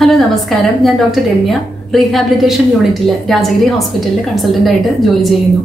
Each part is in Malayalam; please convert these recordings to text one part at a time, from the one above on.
ഹലോ നമസ്കാരം. ഞാൻ ഡോക്ടർ രമ്യ റീഹാബിലിറ്റേഷൻ യൂണിറ്റിൽ രാജഗിരി ഹോസ്പിറ്റലിൽ കൺസൾട്ടന്റ് ആയിട്ട് ജോലി ചെയ്യുന്നു.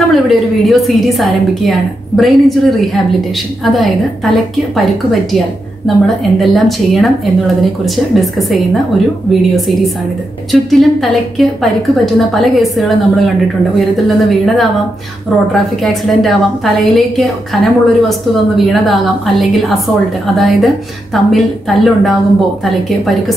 നമ്മളിവിടെ ഒരു വീഡിയോ സീരീസ് ആരംഭിക്കുകയാണ്. Brain injury rehabilitation. അതായത് തലയ്ക്ക് പരിക്ക് പറ്റിയാൽ. നമ്മൾ എന്തെല്ലാം ചെയ്യണം എന്നുള്ളതിനെ കുറിച്ച് ഡിസ്കസ് ചെയ്യുന്ന ഒരു വീഡിയോ സീരീസ് ആണിത്. ചുറ്റിലും തലയ്ക്ക് പരിക്ക് പറ്റുന്ന പല കേസുകളും നമ്മൾ കണ്ടിട്ടുണ്ട്. ഉയരത്തിൽ നിന്ന് വീണതാവാം റോഡ് ട്രാഫിക് ആക്സിഡന്റ് ആവാം തലയിലേക്ക് ഖനമുള്ളൊരു വസ്തു വന്ന് വീണതാകാം അല്ലെങ്കിൽ അസോൾട്ട് അതായത് തമ്മിൽ തല്ലുണ്ടാകുമ്പോൾ തലയ്ക്ക് പരിക്ക്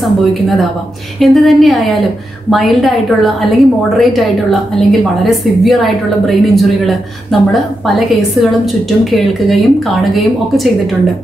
സംഭവിക്കുന്നതാവാം. എന്ത് തന്നെ ആയാലും മൈൽഡ് ആയിട്ടുള്ള അല്ലെങ്കിൽ മോഡറേറ്റ് ആയിട്ടുള്ള അല്ലെങ്കിൽ വളരെ സിവിയർ ആയിട്ടുള്ള ബ്രെയിൻ ഇഞ്ചുറികൾ നമ്മൾ പല കേസുകളും ചുറ്റും കേൾക്കുകയും കാണുകയും ഒക്കെ ചെയ്തിട്ടുണ്ട്.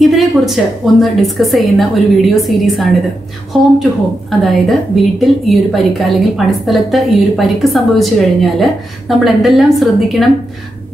ഇതിനെക്കുറിച്ച് ഒന്ന് ഡിസ്കസ് ചെയ്യുന്ന ഒരു വീഡിയോ സീരീസ് ആണിത്. ഹോം ടു ഹോം അതായത് വീട്ടിൽ ഈ ഒരു പരിക്ക് അല്ലെങ്കിൽ പണിസ്ഥലത്ത് ഈ ഒരു പരിക്ക് സംഭവിച്ചു കഴിഞ്ഞാൽ നമ്മൾ എന്തെല്ലാം ശ്രദ്ധിക്കണം?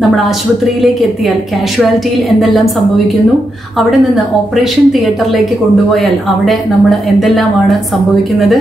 നമ്മൾ ആശുപത്രിയിലേക്ക് എത്തിയാൽ കാഷ്വാലിറ്റിയിൽ എന്തെല്ലാം സംഭവിക്കുന്നു? അവിടെ നിന്ന് ഓപ്പറേഷൻ തിയേറ്ററിലേക്ക് കൊണ്ടുപോയാൽ അവിടെ നമ്മൾ എന്തെല്ലാമാണ് സംഭവിക്കുന്നത്?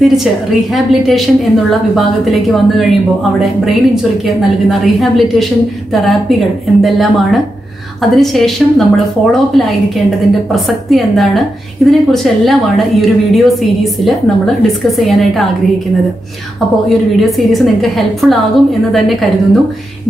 തിരിച്ച് റീഹാബിലിറ്റേഷൻ എന്നുള്ള വിഭാഗത്തിലേക്ക് വന്നു കഴിയുമ്പോൾ അവിടെ ബ്രെയിൻ ഇഞ്ചുറിക്ക് നൽകുന്ന റീഹാബിലിറ്റേഷൻ തെറാപ്പികൾ എന്തെല്ലാമാണ്? അതിനുശേഷം നമ്മൾ ഫോളോ അപ്പിലായിരിക്കേണ്ടതിന്റെ പ്രസക്തി എന്താണ്? ഇതിനെക്കുറിച്ച് എല്ലാമാണ് ഈ ഒരു വീഡിയോ സീരീസിൽ നമ്മൾ ഡിസ്കസ് ചെയ്യാനായിട്ട് ആഗ്രഹിക്കുന്നത്. അപ്പോൾ ഈ ഒരു വീഡിയോ സീരീസ് നിങ്ങൾക്ക് ഹെൽപ്ഫുൾ ആകും എന്ന് തന്നെ കരുതുന്നു.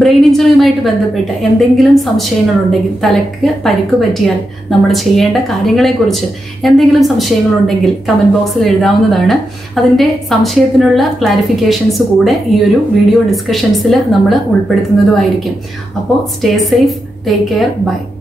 ബ്രെയിൻ ഇഞ്ചുറിയുമായിട്ട് ബന്ധപ്പെട്ട് എന്തെങ്കിലും സംശയങ്ങളുണ്ടെങ്കിൽ തലക്ക് പരിക്ക് പറ്റിയാൽ നമ്മൾ ചെയ്യേണ്ട കാര്യങ്ങളെക്കുറിച്ച് എന്തെങ്കിലും സംശയങ്ങളുണ്ടെങ്കിൽ കമന്റ് ബോക്സിൽ എഴുതാവുന്നതാണ്. അതിന്റെ സംശയത്തിനുള്ള ക്ലാരിഫിക്കേഷൻസ് കൂടെ ഈ ഒരു വീഡിയോ ഡിസ്കഷൻസിൽ നമ്മൾ ഉൾപ്പെടുത്തുന്നതുമായിരിക്കും. അപ്പോൾ stay safe Take care. Bye.